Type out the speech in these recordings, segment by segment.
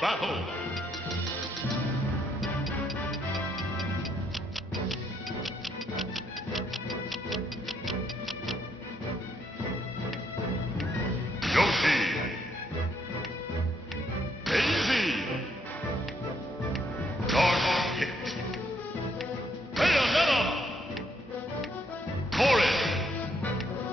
battle.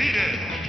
defeated.